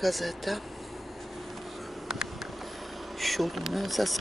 gazeta. Show do Nessas